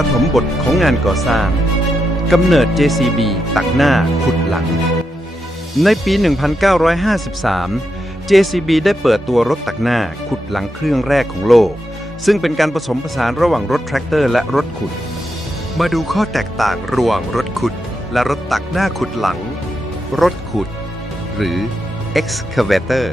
ประถมบทของงานก่อสร้างกำเนิด JCB ตักหน้าขุดหลัง ในปี 1953 JCB ได้เปิดตัวรถตักหน้าขุดหลังเครื่องแรกของโลก ซึ่งเป็นการผสมผสานระหว่างรถแทรกเตอร์และรถขุด มาดูข้อแตกต่างระหว่างรถขุด และรถตักหน้าขุดหลัง รถขุด หรือ excavator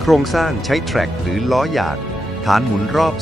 โครงสร้างใช้แทร็กหรือล้อหยาดฐานหมุนรอบ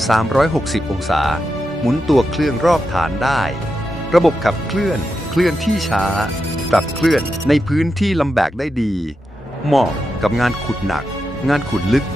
360 องศา หมุนตัวเครื่องรอบฐานได้ ระบบขับเคลื่อน เคลื่อนที่ช้า ปรับเคลื่อนในพื้นที่ลำแบากได้ดี เหมาะกับงานขุดหนัก งานขุดลึก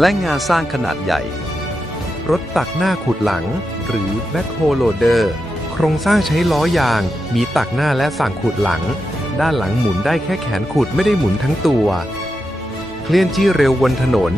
และงานสร้างขนาดใหญ่ รถตักหน้าขุดหลัง หรือ backhoe loader โครงสร้างใช้ล้อยาง มีตักหน้าและสั่งขุดหลัง ด้านหลังหมุนได้แค่แขนขุดไม่ได้หมุนทั้งตัว เคลื่อนที่เร็วบนถนน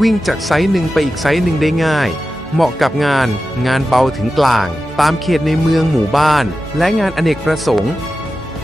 วิ่งจากไซส์หนึ่งไปอีกไซส์หนึ่งได้ง่าย เหมาะกับงาน งานเบาถึงกลาง ตามเขตในเมืองหมู่บ้าน และงานอเนกประสงค์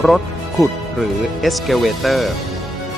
รถขุดหรือ excavator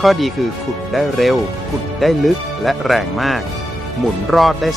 ข้อดีคือขุดได้เร็ว ขุดได้ลึกและแรงมาก หมุนรอบได้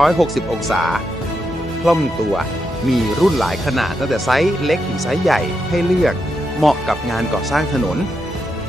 360 องศาคล่อมตัว มีรุ่นหลายขนาดตั้งแต่ไซส์เล็กถึงไซส์ใหญ่ให้เลือก เหมาะกับงานก่อสร้างถนน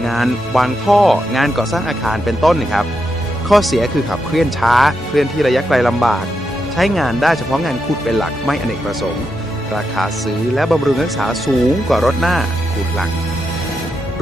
งานวางท่องานก่อสร้างอาคารเป็นต้นนะครับ ข้อเสียคือขับเคลื่อนช้า เคลื่อนที่ระยะไกลลำบาก ใช้งานได้เฉพาะงานขุดเป็นหลักไม่อเนกประสงค์ ราคาซื้อและบำรุงรักษาสูงกว่ารถหน้าขุดหลัง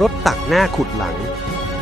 รถตักหน้าขุดหลัง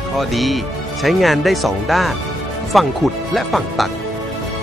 ข้อดีใช้งานได้สองด้าน ฝั่งขุดและฝั่งตัก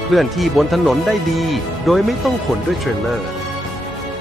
เคลื่อนที่บนถนนได้ดี โดยไม่ต้องขนด้วยเทรลเลอร์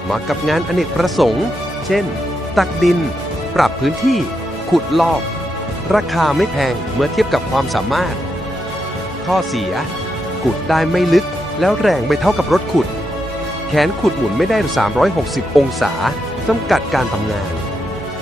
เหมาะกับงานอเนกประสงค์ เช่น ตักดิน ปรับพื้นที่ ขุดลอก ราคาไม่แพงเมื่อเทียบกับความสามารถ ข้อเสีย ขุดได้ไม่ลึก แล้วแรงไม่เท่ากับรถขุด แขนขุดหมุนไม่ได้ 360 องศาจำกัดการทำงาน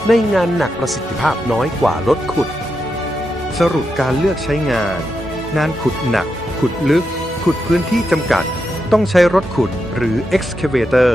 ในงานหนักประสิทธิภาพน้อยกว่ารถขุด สรุปการเลือกใช้งาน งานขุดหนัก ขุดลึก ขุดพื้นที่จำกัด ต้องใช้รถขุดหรือ excavator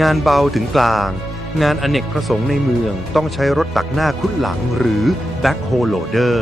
งานเบาถึงกลาง งานอเนกประสงค์ในเมืองต้องใช้รถตักหน้าขุดหลังหรือ backhoe loader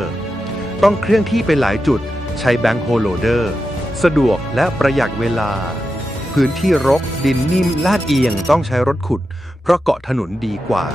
ต้องเคลื่อนที่ไปหลายจุดใช้ backhoe loader สะดวกและประหยัดเวลา พื้นที่รกดินนิ่มลาดเอียงต้องใช้รถขุด เพราะเกาะถนนดีกว่า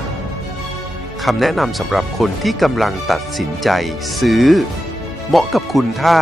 คำแนะนำสำหรับคนที่กำลังตัดสินใจซื้อ เหมาะกับคุณถ้า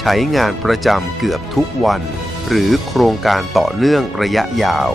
ใช้งานประจำเกือบทุกวัน หรือโครงการต่อเนื่องระยะยาว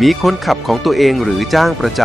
มีคนขับของตัวเองหรือจ้างประจ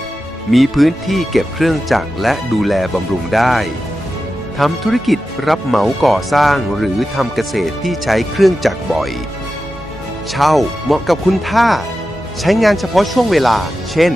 ำมีพื้นที่เก็บเครื่องจักรและดูแลบำรุงได้ ทำธุรกิจรับเหมาก่อสร้างหรือทำเกษตรที่ใช้เครื่องจักรบ่อย เช่าเหมาะกับคุณท่า ใช้งานเฉพาะช่วงเวลา เช่น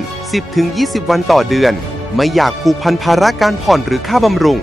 10-20 วันต่อเดือน ไม่อยากผูกพันภาระการผ่อนหรือค่าบำรุง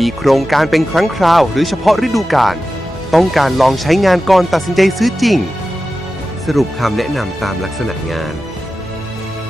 มีโครงการเป็นครั้งคราวหรือเฉพาะฤดูกาลต้องการลองใช้งานก่อนตัดสินใจซื้อจริง สรุปคำแนะนำตามลักษณะงาน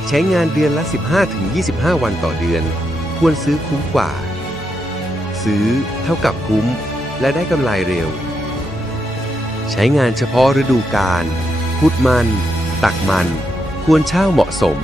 ใช้งานเดือนละ 15-25 วันต่อเดือน ควรซื้อคุ้มกว่า ซื้อ เท่ากับคุ้ม และได้กำไรเร็ว ใช้งานเฉพาะฤดูกาลขุดมัน ตักมัน ควรเช่าเหมาะสม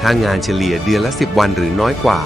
ถ้างานเฉลี่ยเดือนละ 10 วันหรือน้อยกว่า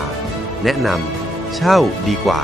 แนะนำเช่าดีกว่า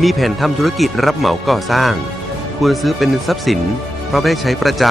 มีแผนทำธุรกิจรับเหมาก่อสร้าง ควรซื้อเป็นทรัพย์สิน เพราะได้ใช้ประจ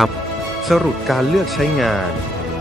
สรุปการเลือกใช้งาน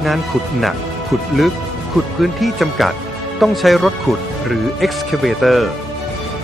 งานขุดหนัก ขุดลึก ขุดพื้นที่จำกัด ต้องใช้รถขุดหรือ excavator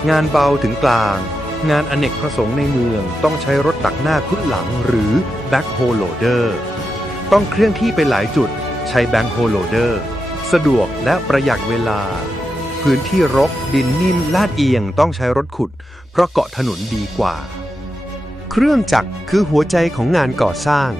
งานเบาถึงกลาง งานอเนกประสงค์ในเมืองต้องใช้รถตักหน้าขุดหลังหรือ backhoe loader ต้องเคลื่อนที่ไปหลายจุดใช้ backhoe loader สะดวกและประหยัดเวลา พื้นที่รกดินนิ่มลาดเอียงต้องใช้รถขุด เพราะเกาะถนนดีกว่า เครื่องจักรคือหัวใจของงานก่อสร้าง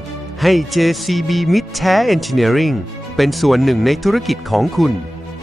ให้ JCB Mid t a Engineering เป็นส่วนหนึ่งในธุรกิจของคุณ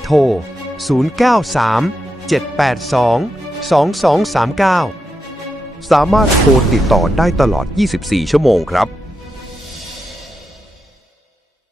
โทร 093 782 2239 สามารถโทรติดต่อได้ตลอด 24 ชั่วโมงครับ